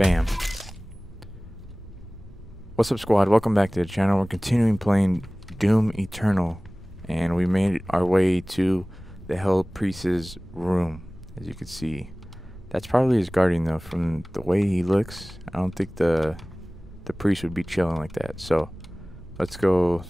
Bam. What's up, squad? Welcome back to the channel. We're continuing playing Doom Eternal, and we made our way to the Hell Priest's room, as you can see. That's probably his guardian, though, from the way he looks. I don't think the the priest would be chilling like that. So, let's go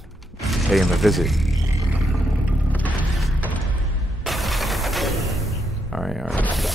pay him a visit. Alright, alright.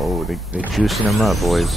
Oh, they, they juicing him up, boys.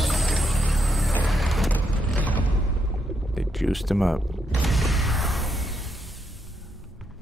They juiced him up.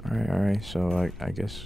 Alright, alright, so I, I guess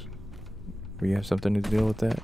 we have something to deal with that.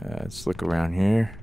Uh, let's look around here.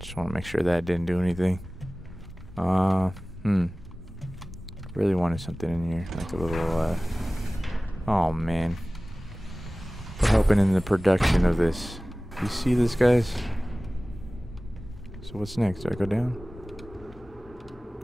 Just want to make sure that didn't do anything. Uh, hmm. Really wanted something in here, like a little, uh... Oh, man. We're helping in the production of this. You see this, guys? So what's next? Do I go down?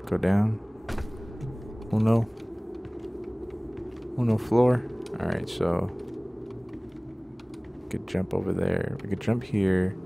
Go down? Oh, no. Oh, no floor? Alright, so... We could jump over there. We could jump here,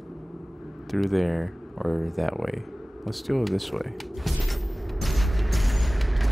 through there, or that way. Let's do it this way.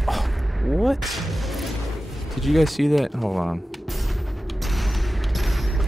Oh, What? Did you guys see that? Hold on.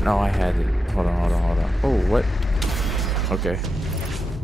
No, I had it. Hold on, hold on, hold on. Oh, what? Okay.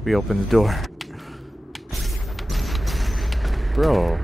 We opened the door. Bro.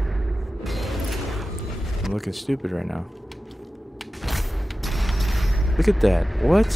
I'm looking stupid right now. Look at that. What?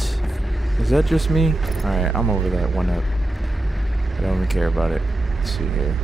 Is that just me? Alright, I'm over that one up. I don't even care about it. Let's see here.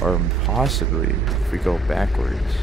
Or possibly if we go backwards.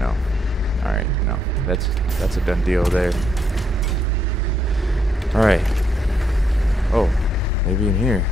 No. Alright, no. That's that's a done deal there. Alright. Oh, maybe in here.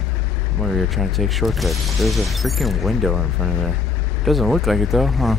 I'm over here trying to take shortcuts. There's a freaking window in front of there. Doesn't look like it though, huh?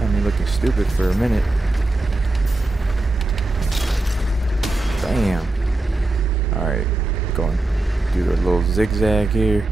Got me looking stupid for a minute. Bam. Alright, going do a little zigzag here.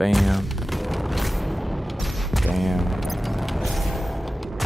Bam. Bam.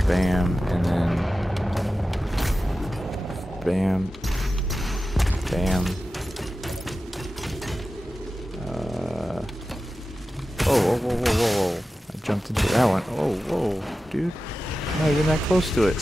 Bam. And then. Bam. Bam. Uh. Oh, whoa, whoa, whoa, whoa, whoa. I jumped into that one. Oh, whoa, dude. Not even that close to it.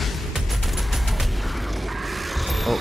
Oh.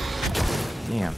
Damn.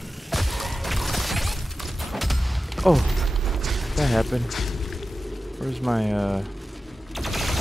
Oh. That happened. Where's my, uh...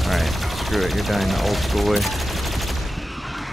Alright, screw it. You're dying the old school way.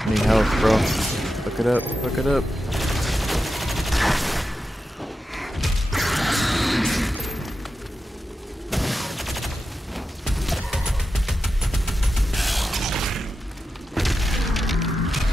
Need health, bro. Look it up. Look it up.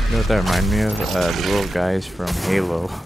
You know what that reminded me of? Uh, the little guys from Halo.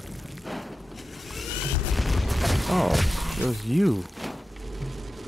Oh, it was you.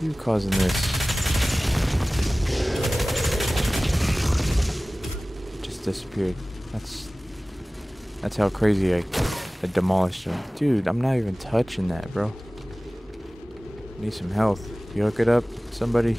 You causing this. Just disappeared. That's that's how crazy I, I demolished him. Dude, I'm not even touching that, bro. Need some health. You hook it up, somebody?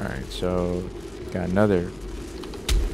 Alright, so got another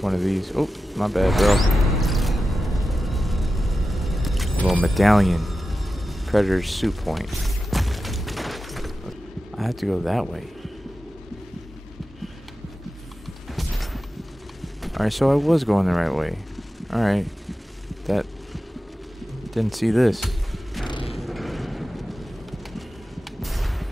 one of these. Oh, my bad, bro. little medallion. Praetor's suit point. I have to go that way. Alright, so I was going the right way. Alright. That... Didn't see this.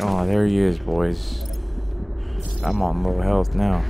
Oh, there he is, boys. I'm on low health now.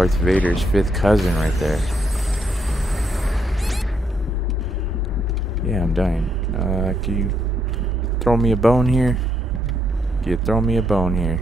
Darth Vader's fifth cousin right there. Yeah, I'm dying. Uh, can you throw me a bone here? Can you throw me a bone here?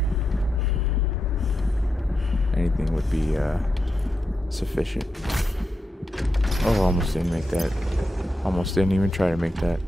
Anything would be uh, sufficient. Oh, almost didn't make that. Almost didn't even try to make that.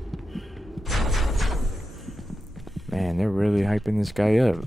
Man, they're really hyping this guy up.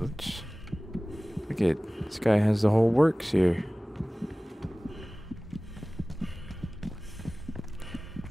Look at this guy has the whole works here.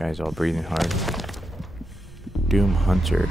Guy's all breathing hard. Doom Hunter.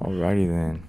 Alrighty then.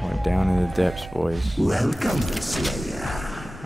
Going down in the depths, boys. Welcome, Slayer.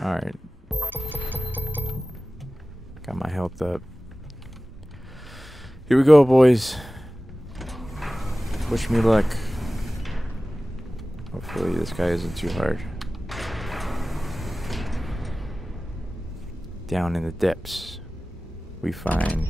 Alright. Got my health up. Here we go, boys. Wish me luck. Hopefully this guy isn't too hard. Down in the depths, we find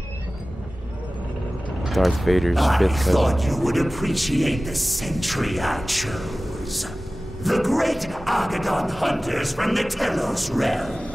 Darth Vader's I fifth thought cousin. you would appreciate the sentry I chose. The great Agaddon hunters from the Telos realm,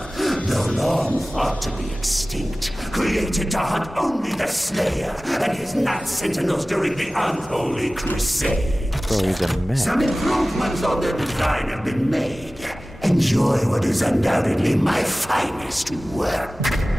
though long thought to be extinct, created to hunt only the Slayer and his Night Sentinels during the Unholy Crusade. Bro, he's a man. Some improvements on their design have been made. Enjoy what is undoubtedly my finest work.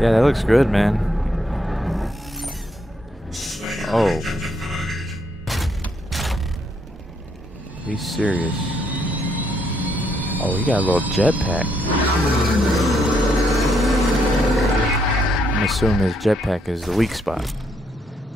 Yeah, that looks good, man. Oh. He's serious. Oh, he got a little jetpack. I'm assuming his jetpack is the weak spot.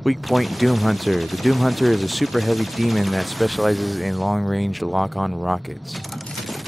Weak point Doom Hunter. The Doom Hunter is a super heavy demon that specializes in long range lock on rockets.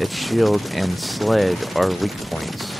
Its shield and sled are weak points.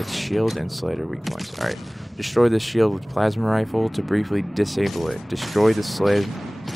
Its shield and sled are weak points. Alright. Destroy the shield with plasma rifle to briefly disable it. Destroy the sled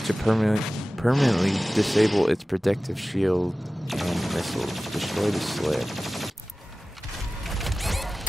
to permanent, permanently disable its protective shield and missiles. Destroy the sled.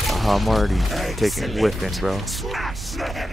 Oh, I'm already taking a whipping, bro.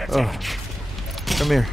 Oh, come here.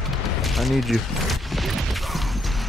I need you.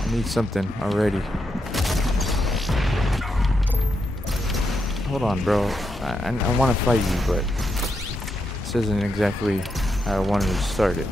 I need something already. Hold on, bro. I, I, I want to fight you, but this isn't exactly how I wanted to start it.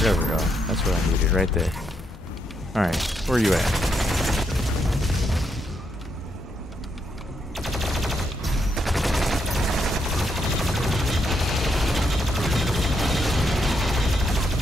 There we go. That's what I needed right there. Alright, where are you at?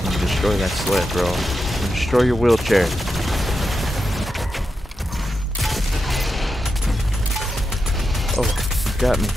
I'm gonna destroy that sled, bro. Destroy your wheelchair. Oh, got me.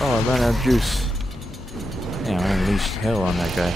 Oh, I ran out of juice. Damn, I unleashed hell on that guy.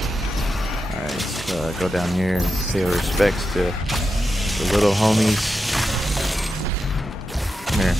Alright, let's uh, go down here and pay our respects to the little homies. Come here.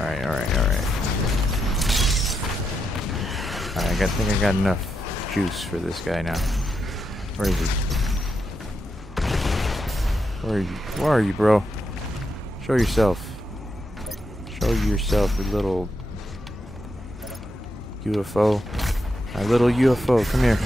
Alright, alright, alright. Alright, I think I got enough juice for this guy now. Where is he? Where are you? Where are you, bro? Show yourself. Show yourself, you little UFO. My little UFO, come here.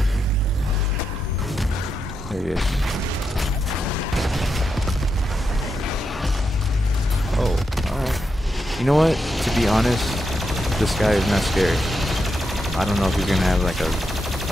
There he is. Oh, alright. You know what? To be honest, this guy is not scary. I don't know if he's gonna have like a,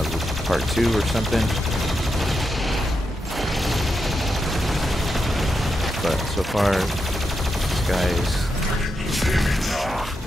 a part two or something. But so far, this guy is.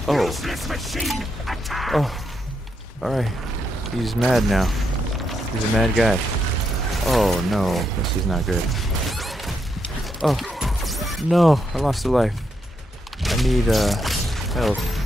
Oh. Oh, alright. He's mad now. He's a mad guy. Oh no, this is not good. Oh, no, I lost a life. I need, uh, health.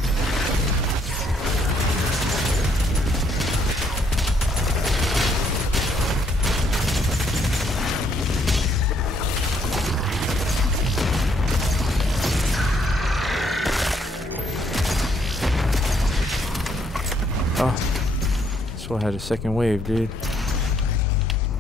A second wave, dude.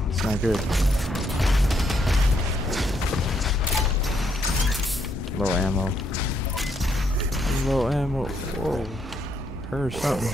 It's not good. Low ammo. Low ammo. Whoa. Heard something.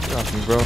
Get off me, bro.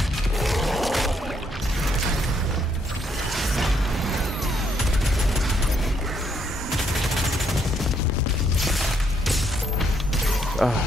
Ah.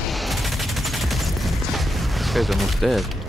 This guy's almost dead.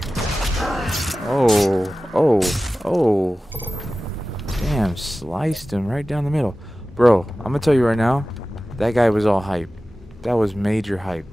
Oh, oh, oh. Damn, sliced him right down the middle. Bro, I'm gonna tell you right now, that guy was all hype. That was major hype.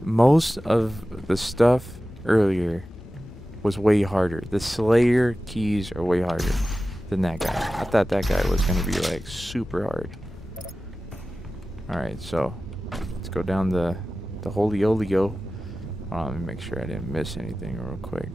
Most of the stuff earlier was way harder. The Slayer keys are way harder than that guy. I thought that guy was going to be like super hard. Alright, so let's go down the, the Holy Olio. On, let me make sure I didn't miss anything real quick.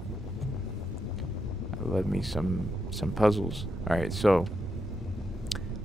Led me some some puzzles. Alright, so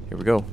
here we go.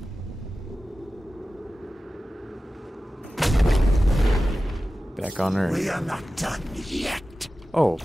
Back on Earth. We are not done yet. Oh.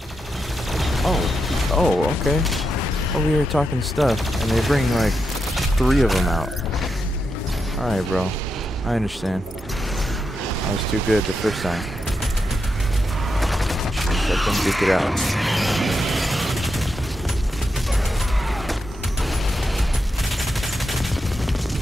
Oh. Oh, okay. Over here talking stuff, and they bring like three of them out. Alright, bro. I understand. I was too good the first time. Let them duke it out.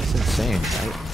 It's insane. I,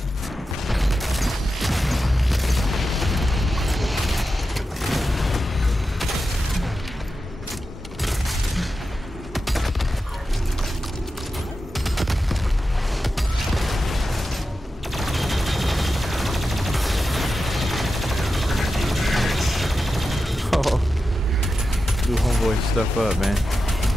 stuff up, man.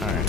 Alright.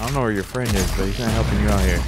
I don't know where your friend is, but he's not helping you out here.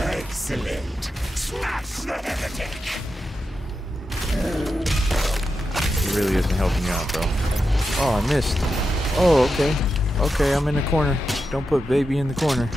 Excellent. Smash the heretic. He really isn't helping you out, bro. Oh, I missed. Oh, okay. Okay, I'm in the corner. Don't put baby in the corner.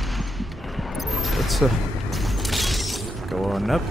Let's uh go on up.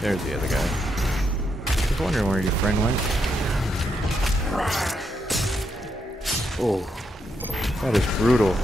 There's the other guy. I was wondering where your friend went. Oh, that is brutal.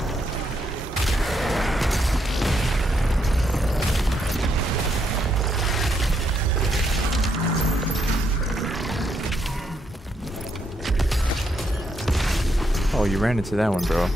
You ran into that one, bro.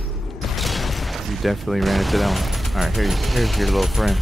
You definitely ran into that one. Alright, here, here's your little friend.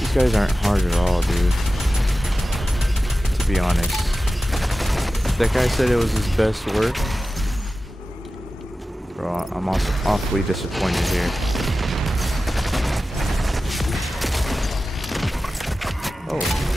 These guys aren't hard at all, dude. To be honest. That guy said it was his best work. Bro, I'm also awfully disappointed here. Oh.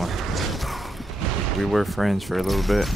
Anymore. We were friends for a little bit.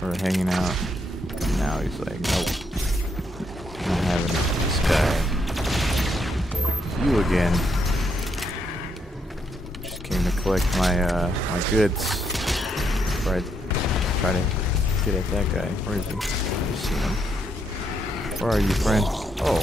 We were hanging out. And now he's like, nope. Not having this guy. You again. Just came to collect my uh my goods. Try to get at that guy. Where is he? I seen him. Where are you, friend? Oh,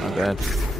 not bad.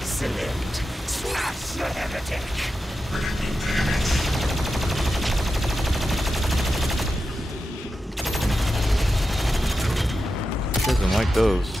Excellent. Smash the heretic. He doesn't like those.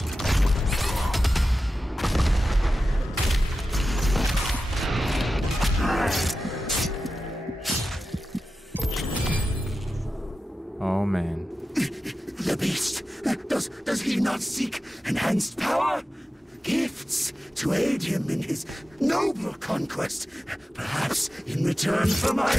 Gifts to aid him in his noble conquest. Perhaps in return for my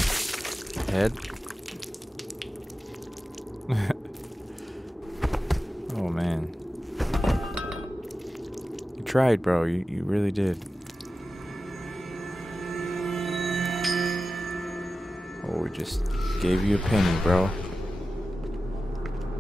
Head. oh man. You tried, bro. You you really did. Oh, we just gave you a penny, bro.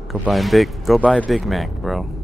Go buy a big go buy a Big Mac, bro.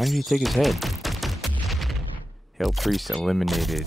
Why did you take his head? Hell Priest eliminated.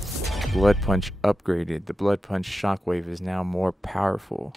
Blood Punch upgraded. The Blood Punch Shockwave is now more powerful.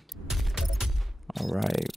Alright.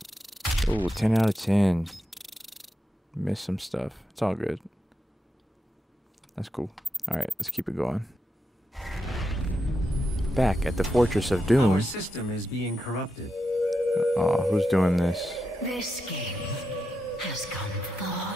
Oh, 10 out of 10. Missed some stuff. It's all good. That's cool. Alright, let's keep it going. Back at the Fortress of Doom. Our system is being corrupted. Oh, who's doing this? This game has gone far enough.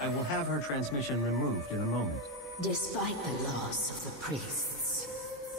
I will have her transmission removed in a moment. Despite the loss of the priests,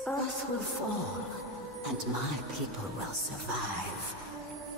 Earth will fall, and my people will survive.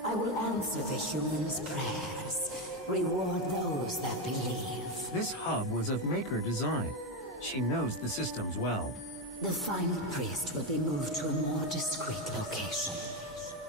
I will answer the humans' prayers, reward those that believe. This hub was of Maykr design. She knows the systems well. The final priest will be moved to a more discreet location,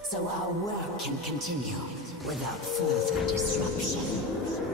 so our work can continue without further disruption.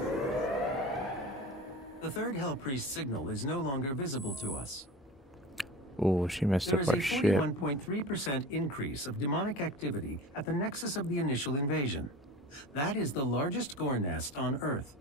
The third Hell Priest signal is no longer visible to us. Oh, she messed There up is a our ship. 41.3% increase of demonic activity at the nexus of the initial invasion. That is the largest gore nest on Earth.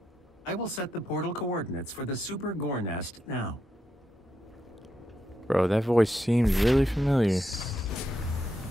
I will set the portal coordinates for the super gore nest now. Bro, that voice seems really familiar.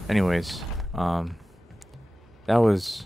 Anyways, um, that was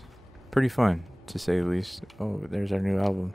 pretty fun to say the least. Oh, there's our new album.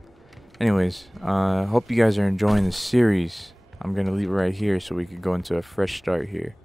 Anyways, uh, hope you guys are enjoying the series. I'm gonna leave it right here so we could go into a fresh start here.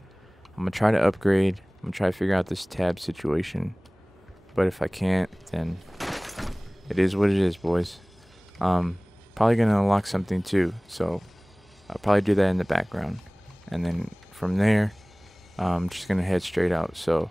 I'm gonna try to upgrade. I'm gonna try to figure out this tab situation. But if I can't, then it is what it is, boys. Um, probably gonna unlock something too. So I'll probably do that in the background and then from there I'm just gonna head straight out so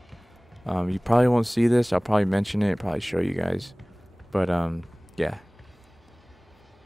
um, you probably won't see this I'll probably mention it probably show you guys but um, yeah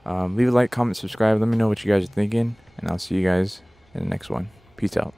um, leave a like comment subscribe. Let me know what you guys are thinking and I'll see you guys in the next one. Peace out